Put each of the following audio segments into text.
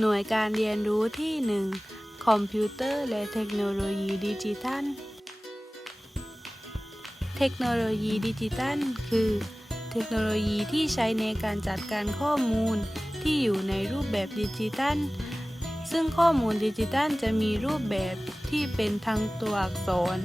หน่วยการเรียนรู้ที่ 1 คอมพิวเตอร์และเทคโนโลยีดิจิทัล เทคโนโลยีดิจิทัล คือ เทคโนโลยีที่ใช้ในการจัดการข้อมูลที่อยู่ในรูปแบบดิจิทัล ซึ่งข้อมูลดิจิทัลจะมีรูปแบบที่เป็นทั้งตัวอักษร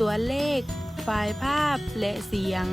ตัวเลข ไฟล์ภาพ และเสียง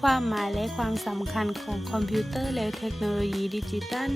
ความหมายและความสำคัญของคอมพิวเตอร์และเทคโนโลยีดิจิทัล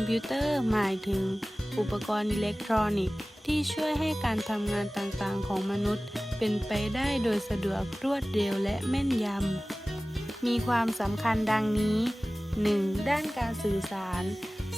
อมพิวเตอร์หมายถึง อุปกรณ์อิเล็กทรอนิกส์ ที่ช่วยให้การทำงานต่างๆ ของมนุษย์ เป็นไปได้โดยสะดวกรวดเร็วและแม่นยำ มีความสำคัญดังนี้ 1. ด้านการสื่อสาร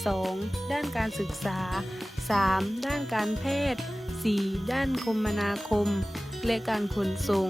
2. ด้านการศึกษา 3. ด้านการแพทย์ 4. ด้านคมนาคม และการขนส่ง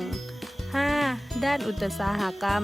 5. ด้านอุตสาหกรรม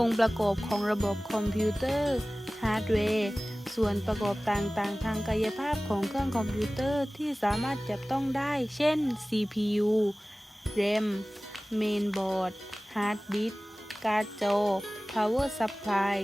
องค์ประกอบของระบบคอมพิวเตอร์ฮาร์ดแวร์ส่วนประกอบต่างๆ ทางกายภาพของเครื่องคอมพิวเตอร์ที่สามารถจับต้องได้ เช่น CPU RAM Mainboard Hard Disk การ์ดจอ Power Supply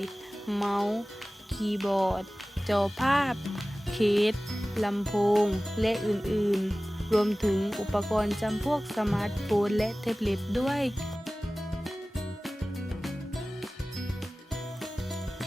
เมาส์ คีย์บอร์ด จอภาพ เคส ลำโพง และอื่นๆ รวมถึงอุปกรณ์จำพวกสมาร์ทโฟนและแท็บเล็ตด้วย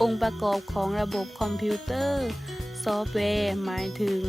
องค์ประกอบของระบบคอมพิวเตอร์ ซอฟต์แวร์ หมายถึง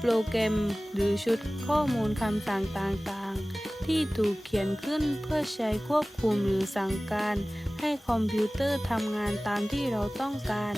โปรแกรมหรือชุดข้อมูลคำสั่งต่างๆ ที่ถูกเขียนขึ้นเพื่อใช้ควบคุมหรือสั่งการ ให้คอมพิวเตอร์ทำงานตามที่เราต้องการ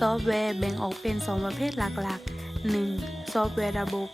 ซอฟต์แวร์แบ่งออกเป็น 2 ประเภทหลักๆ 1. ซอฟต์แวร์ระบบ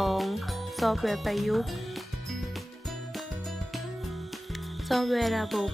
2. ซอฟต์แวร์ประยุกต์ อฟต์แวร์ระบบ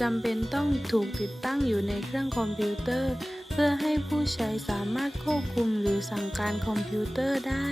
จำเป็นต้องถูกติดตั้งอยู่ในเครื่องคอมพิวเตอร์ เพื่อให้ผู้ใช้สามารถควบคุมหรือสั่งการคอมพิวเตอร์ได้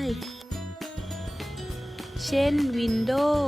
เช่น Windows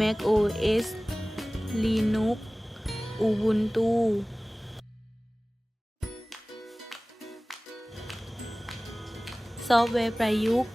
Mac OS Linux Ubuntu ซอฟต์แวร์ประยุกต์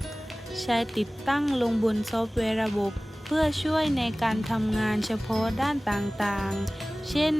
ใช้ติดตั้งลงบนซอฟต์แวร์ระบบ เพื่อช่วยในการทำงานเฉพาะด้านต่างๆ เช่น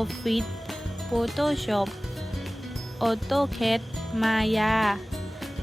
Office Photoshop AutoCAD Maya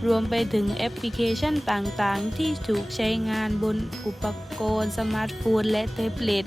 รวมไปถึงแอปพลิเคชันต่างๆ ที่ถูกใช้งานบนอุปกรณ์สมาร์ทโฟนและแท็บเล็ต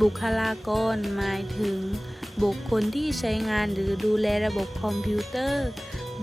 บุคลากรหมายถึงบุคคลที่ใช้งานหรือดูแลระบบคอมพิวเตอร์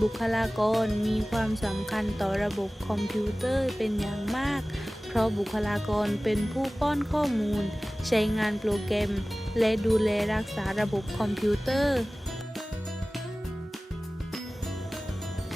บุคลากรมีความสำคัญต่อระบบคอมพิวเตอร์เป็นอย่างมาก เพราะบุคลากรเป็นผู้ป้อนข้อมูล ใช้งานโปรแกรม และดูแลรักษาระบบคอมพิวเตอร์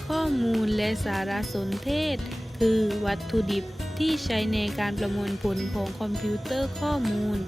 ข้อมูลและสารสนเทศ คือวัตถุดิบที่ใช้ในการประมวลผลของคอมพิวเตอร์ข้อมูล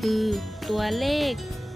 คือตัวเลข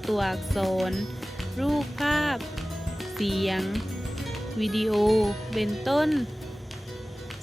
ตัวอักษร รูปภาพ เสียง วิดีโอ เป็นต้น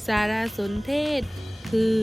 สารสนเทศ คือ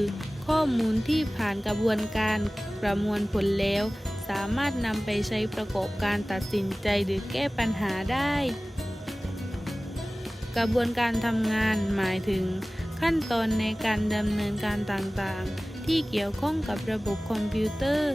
ข้อมูลที่ผ่านกระบวนการประมวลผลแล้ว สามารถนำไปใช้ประกอบการตัดสินใจหรือแก้ปัญหาได้ กระบวนการทำงานหมายถึง ขั้นตอนในการดำเนินการต่างๆ ที่เกี่ยวข้องกับระบบคอมพิวเตอร์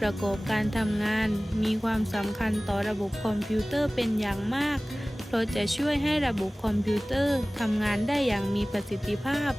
ประกอบการทำงานมีความสำคัญต่อระบบคอมพิวเตอร์เป็นอย่างมาก เพราะจะช่วยให้ระบบคอมพิวเตอร์ทำงานได้อย่างมีประสิทธิภาพ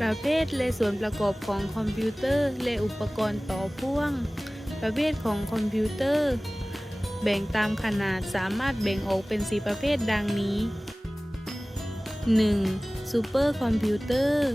ประเภทและส่วนประกอบของคอมพิวเตอร์และอุปกรณ์ต่อพ่วง ประเภทของคอมพิวเตอร์ แบ่งตามขนาดสามารถแบ่งออกเป็น 4 ประเภทดังนี้ 1. ซูเปอร์คอมพิวเตอร์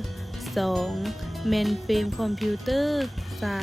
2. เมนเฟรมคอมพิวเตอร์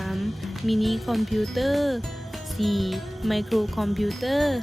3. มินิคอมพิวเตอร์ 4. ไมโครคอมพิวเตอร์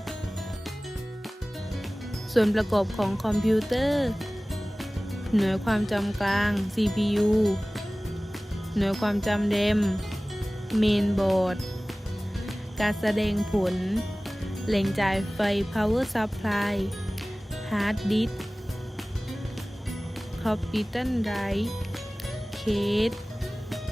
ส่วนประกอบของคอมพิวเตอร์ หน่วยความจำกลาง CPU หน่วยความจำ RAM เมนบอร์ด การแสดงผล แหล่งจ่ายไฟ power supply hard disk คอมพิวเตอร์ไรเคส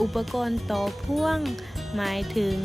อุปกรณ์ต่อพ่วง หมายถึง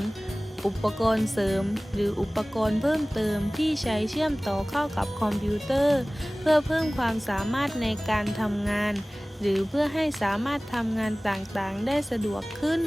อุปกรณ์เสริม หรืออุปกรณ์เพิ่มเติมที่ใช้เชื่อมต่อเข้ากับคอมพิวเตอร์ เพื่อเพิ่มความสามารถในการทำงาน หรือเพื่อให้สามารถทำงานต่างๆ ได้สะดวกขึ้น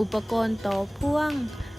อุปกรณ์ต่อพ่วง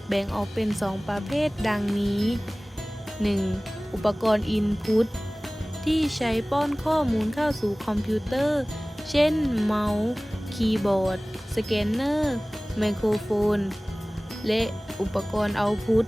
แบ่งออกเป็น 2 ประเภทดังนี้ 1. อุปกรณ์ Input ที่ใช้ป้อนข้อมูลเข้าสู่คอมพิวเตอร์ เช่น เมาส์ คีย์บอร์ด สแกนเนอร์ ไมโครโฟน และอุปกรณ์ Output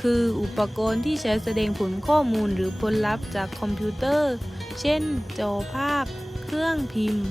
คืออุปกรณ์ที่ใช้แสดงผลข้อมูลหรือผลลัพธ์จากคอมพิวเตอร์ เช่น จอภาพ เครื่องพิมพ์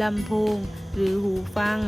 ลำโพง หรือหูฟัง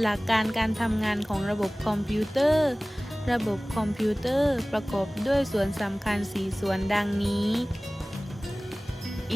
หลักการการทำงานของระบบคอมพิวเตอร์ ระบบคอมพิวเตอร์ประกอบด้วยส่วนสำคัญ 4 ส่วนดังนี้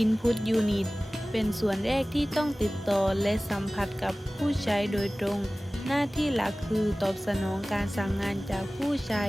Input Unit เป็นส่วนแรกที่ต้องติดต่อและสัมผัสกับผู้ใช้โดยตรง หน้าที่หลักคือตอบสนองการสั่งงานจากผู้ใช้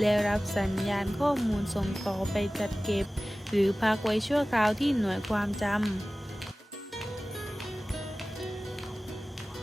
และรับสัญญาณข้อมูลส่งต่อไปจัดเก็บ หรือพักไว้ชั่วคราวที่หน่วยความจำ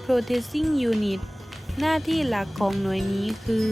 Processing Unit หน้าที่หลักของหน่วยนี้คือ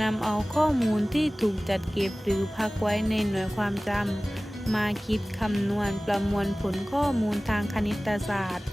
นำเอาข้อมูลที่ถูกจัดเก็บหรือพักไว้ในหน่วยความจำ มาคิดคำนวณประมวลผลข้อมูลทางคณิตศาสตร์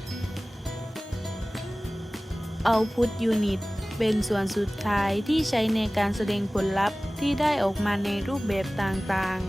Output Unit เป็นส่วนสุดท้ายที่ใช้ในการแสดงผลลัพธ์ที่ได้ออกมาในรูปแบบต่าง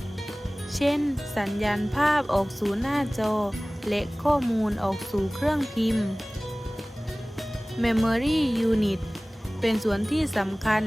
ๆ เช่น สัญญาณภาพออกสู่หน้าจอ และข้อมูลออกสู่เครื่องพิมพ์ Memory Unit เป็นส่วนที่สำคัญ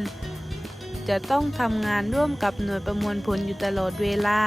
จะต้องทำงานร่วมกับหน่วยประมวลผลอยู่ตลอดเวลา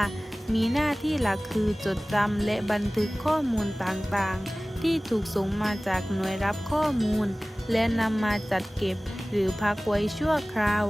มีหน้าที่หลักคือจดจำและบันทึกข้อมูลต่างๆ ที่ถูกส่งมาจากหน่วยรับข้อมูล และนำมาจัดเก็บ หรือพักไว้ชั่วคราว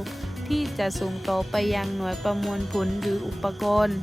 ที่จะส่งต่อไปยังหน่วยประมวลผลหรืออุปกรณ์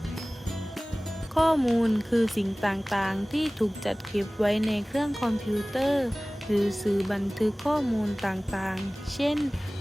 ข้อมูลคือสิ่งต่างๆ ที่ถูกจัดเก็บไว้ในเครื่องคอมพิวเตอร์ หรือสื่อบันทึกข้อมูลต่างๆ เช่น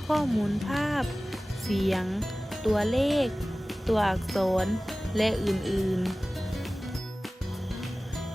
ข้อมูลภาพ เสียง ตัวเลข ตัวอักษร และอื่นๆ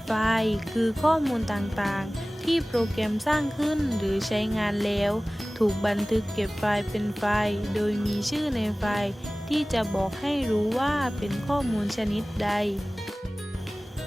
ไฟล์คือข้อมูลต่างๆ ที่โปรแกรมสร้างขึ้นหรือใช้งานแล้ว ถูกบันทึกเก็บไฟล์เป็นไฟล์ โดยมีชื่อในไฟล์ ที่จะบอกให้รู้ว่าเป็นข้อมูลชนิดใด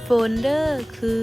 โฟลเดอร์คือ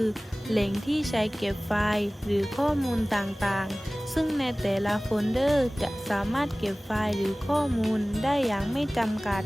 แหล่งที่ใช้เก็บไฟล์หรือข้อมูลต่างๆ ซึ่งในแต่ละโฟลเดอร์จะสามารถเก็บไฟล์หรือข้อมูลได้อย่างไม่จำกัด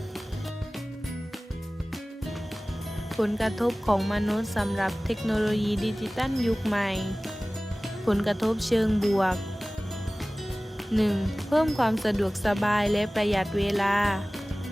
ผลกระทบของมนุษย์สำหรับเทคโนโลยีดิจิตัลยุคใหม่ ผลกระทบเชิงบวก 1. เพิ่มความสะดวกสบายและประหยัดเวลา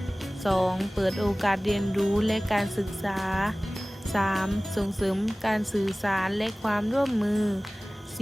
2. เปิดโอกาสเรียนรู้และการศึกษา 3. ส่งเสริมการสื่อสารและความร่วมมือ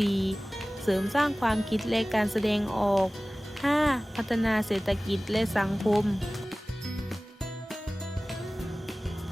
4. เสริมสร้างความคิดและการแสดงออก 5. พัฒนาเศรษฐกิจและสังคม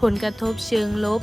ผลกระทบเชิงลบ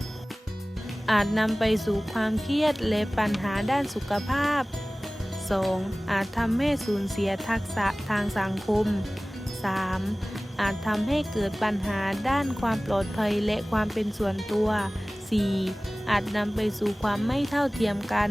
1. อาจนำไปสู่ความเครียดและปัญหาด้านสุขภาพ 2. อาจทำให้สูญเสียทักษะทางสังคม 3. อาจทำให้เกิดปัญหาด้านความปลอดภัยและความเป็นส่วนตัว 4. อาจนำไปสู่ความไม่เท่าเทียมกัน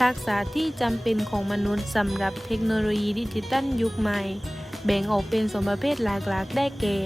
ทักษะที่จำเป็นของมนุษย์สำหรับเทคโนโลยีดิจิตัลยุคใหม่ แบ่งออกเป็นสองประเภทหลักๆ ได้แก่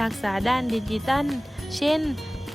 ทักษะด้านดิจิตัล เช่น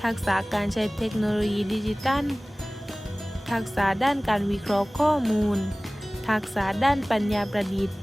ทักษะการใช้เทคโนโลยีดิจิตัล ทักษะด้านการวิเคราะห์ข้อมูล ทักษะด้านปัญญาประดิษฐ์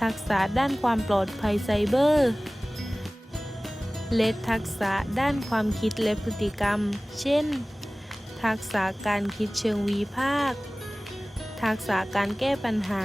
ทักษะด้านความปลอดภัยไซเบอร์ และทักษะด้านความคิดและพฤติกรรม เช่น ทักษะการคิดเชิงวิพากษ์ทักษะการแก้ปัญหา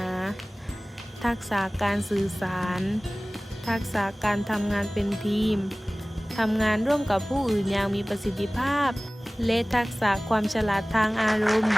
ทักษะการสื่อสาร ทักษะการทำงานเป็นทีม ทำงานร่วมกับผู้อื่นอย่างมีประสิทธิภาพ และทักษะความฉลาดทางอารมณ์